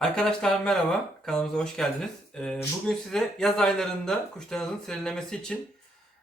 Arkadaşlar merhaba, kanalımıza hoş geldiniz. Ee, Bugün size yaz aylarında kuşlarınızın serinlemesi için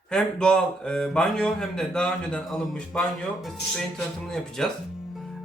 hem doğal e, banyo hem de daha önceden alınmış banyo ve spreyin tanıtımını yapacağız.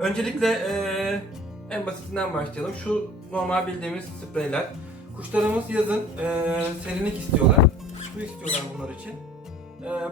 Öncelikle e, en basitinden başlayalım. Şu normal bildiğimiz spreyler. Kuşlarımız yazın e, serinlik istiyorlar. Su istiyorlar bunlar için.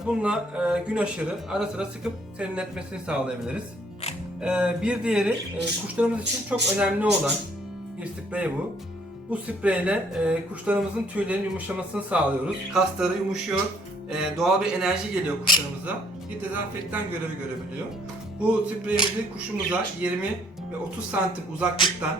Bununla gün aşırı ara sıra sıkıp serinletmesini sağlayabiliriz. Bir diğeri kuşlarımız için çok önemli olan bir sprey bu. Bu spreyle e, kuşlarımızın tüylerinin yumuşamasını sağlıyoruz. Kasları yumuşuyor, e, doğal bir enerji geliyor kuşlarımıza. Bir dezenfektan görevi görebiliyor. Bu spreyimizi kuşumuza 20 ve 30 santim uzaklıktan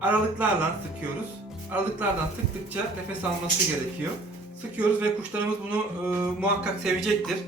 aralıklarla sıkıyoruz. Aralıklardan sıktıkça nefes alması gerekiyor. Sıkıyoruz ve kuşlarımız bunu e, muhakkak sevecektir.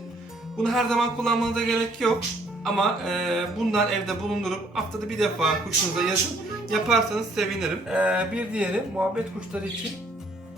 Bunu her zaman kullanmanıza gerek yok. Ama e, bundan evde bulundurup haftada bir defa kuşunuza yazın yaparsanız sevinirim. E, bir diğeri muhabbet kuşları için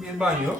bir banyo.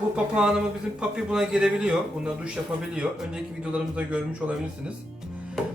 Bu papağanımız bizim papi buna girebiliyor. Bunda duş yapabiliyor. Önceki videolarımızda görmüş olabilirsiniz.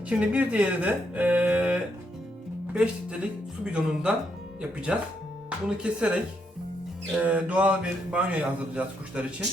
Şimdi bir diğeri de e, 5 litrelik su bidonundan yapacağız. Bunu keserek e, doğal bir banyo hazırlayacağız kuşlar için.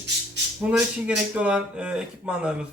Bunlar için gerekli olan e, ekipmanlarımız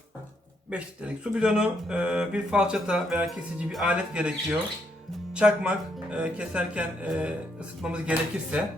5 litrelik su bidonu, e, bir falçata veya kesici bir alet gerekiyor. Çakmak e, keserken e, ısıtmamız gerekirse.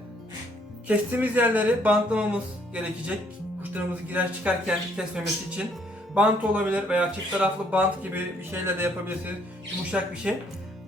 Kestiğimiz yerleri bantlamamız gerekecek. Kuşlarımızı girer çıkarken kesmemesi için. Bant olabilir veya çift taraflı bant gibi bir şeyler de yapabilirsiniz. Yumuşak bir şey.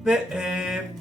Ve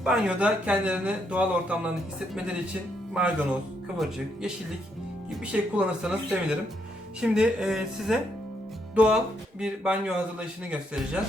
banyoda kendilerini doğal ortamlarını hissetmeleri için maydanoz, kıvırcık, yeşillik gibi bir şey kullanırsanız sevinirim. Şimdi size doğal bir banyo hazırlayışını göstereceğiz.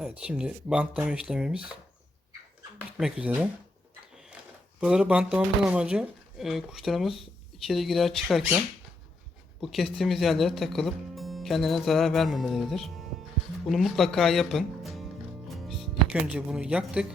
Evet şimdi bantlama işlemimiz bitmek üzere. Buraları bantlamamızın amacı e, kuşlarımız içeri girer çıkarken bu kestiğimiz yerlere takılıp kendilerine zarar vermemeleridir. Bunu mutlaka yapın. Biz ilk önce bunu yaktık,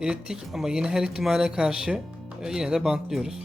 erittik ama yine her ihtimale karşı e, yine de bantlıyoruz.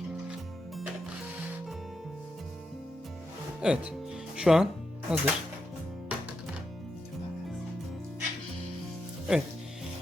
Evet, şu an hazır.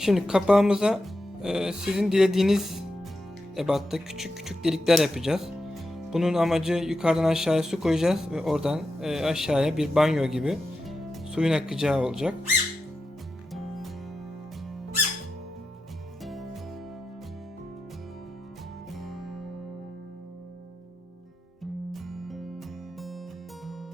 Şimdi kapağımıza e, sizin dilediğiniz ebatta küçük küçük delikler yapacağız. Bunun amacı yukarıdan aşağıya su koyacağız ve oradan e, aşağıya bir banyo gibi suyun akacağı olacak.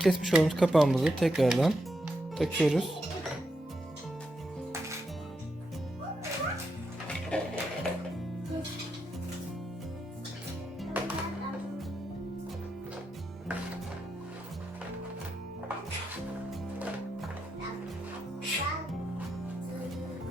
Kesmiş olduğumuz kapağımızı tekrardan takıyoruz.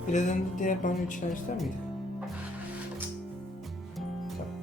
Birazdan diğer banyo için miydi? Tamam.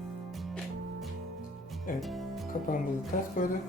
Evet. Kapağımızı ters koyduk.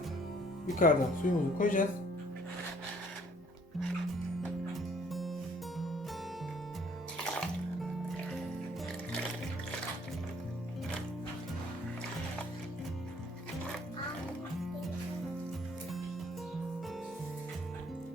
Yukarıdan suyumuzu koyacağız.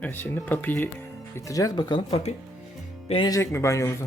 Evet şimdi Papi'yi getireceğiz. Bakalım Papi beğenecek mi banyomuzu?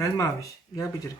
Gel Maviş. Gel Bıcırık.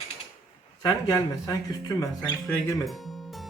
Sen gelme. Sen küstün ben. Sen suya girmedin.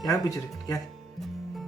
Gel Bıcırık. Gel.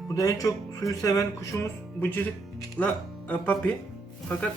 Burada en çok suyu seven kuşumuz Bıcırık'la e, Papi. Fakat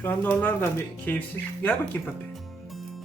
şu anda onlar da bir keyifsiz. Gel bakayım Papi.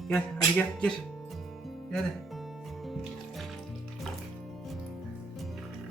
Gel. Hadi gel. Gir. Gel.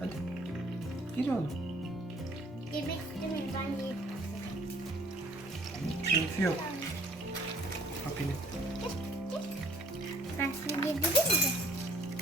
Hadi. Gir oğlum. Yemek istemiyorum ben yiyeyim. Keyfi yok. Papi'nin. Mi?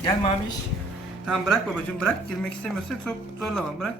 Gel Maviş. Tamam bırak babacığım bırak. Girmek istemiyorsa çok zorlama bırak.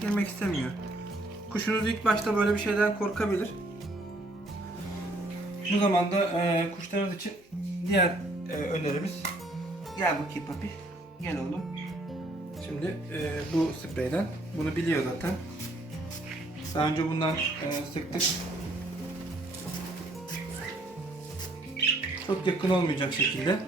Girmek istemiyor. Kuşunuz ilk başta böyle bir şeyden korkabilir. Bu zamanda e, kuşlarınız için diğer e, önerimiz gel bakayım papi. Gel oğlum. Şimdi e, bu spreyden bunu biliyor zaten. Daha önce bundan e, sıktık. Çok yakın olmayacak şekilde.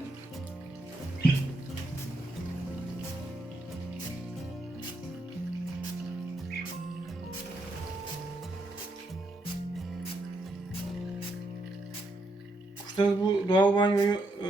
Kuşlar bu doğal banyoyu e,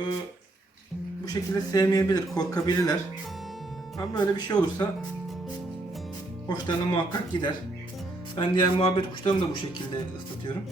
bu şekilde sevmeyebilir, korkabilirler. Ama böyle bir şey olursa hoşlarına muhakkak gider. Ben diğer muhabbet kuşlarımı da bu şekilde ıslatıyorum.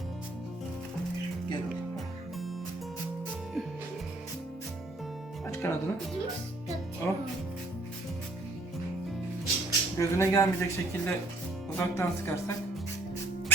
Aç kanadını. Oh. Gözüne gelmeyecek şekilde uzaktan sıkarsak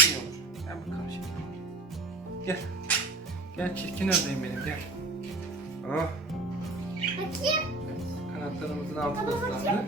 iyi olur. Gel bakalım şimdi. Gel. Gel çirkin ördeğim benim gel. Oh. Bakayım. Kanatlarımızın altı da ıslandı.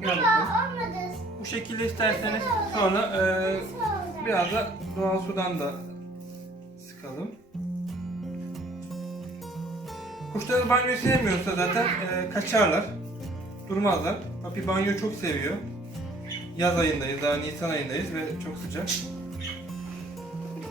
Gel bakalım. Aa, olmadı. Bu şekilde isterseniz sonra e, biraz da doğal sudan da sıkalım. Kuşlar banyoyu sevmiyorsa zaten e, kaçarlar. Durmazlar. Papi banyoyu çok seviyor. Yaz ayındayız, daha Nisan ayındayız ve çok sıcak.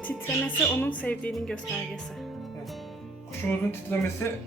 Titremesi onun sevdiğinin göstergesi. Kuşumuzun titremesi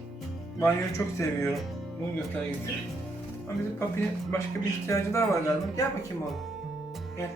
banyoyu çok seviyor. Bunun göstergesi. Ama bizim papinin başka bir ihtiyacı daha var galiba. Gel bakayım oğlum. Gel.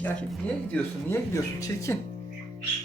Gel. Niye gidiyorsun? Niye gidiyorsun? Çirkin.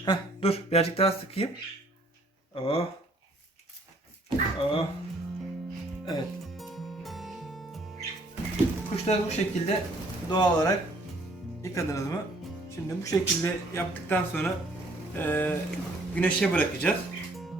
Heh, dur. Birazcık daha sıkayım. Oh. Evet. Kuşları bu şekilde doğal olarak yıkadınız mı? Şimdi bu şekilde yaptıktan sonra eee, güneşe bırakacağız.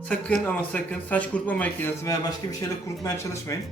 Sakın ama sakın saç kurutma makinesi veya başka bir şeyle kurutmaya çalışmayın.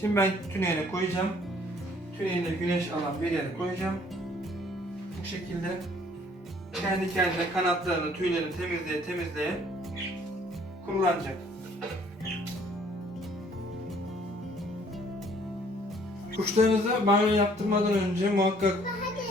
Şimdi ben tüneyine koyacağım. Tüneyine güneş alan bir yere koyacağım. Bu şekilde kendi kendine kanatlarını, tüylerini temizleye temizleye kurulanacak. Kuşlarınıza banyo yaptırmadan önce muhakkak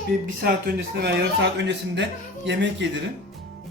bir, bir saat öncesinde veya yarım saat öncesinde yemek yedirin.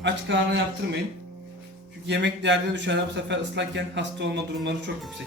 Aç karnına yaptırmayın. Çünkü yemek derdine düşerler bu sefer ıslakken hasta olma durumları çok yüksek.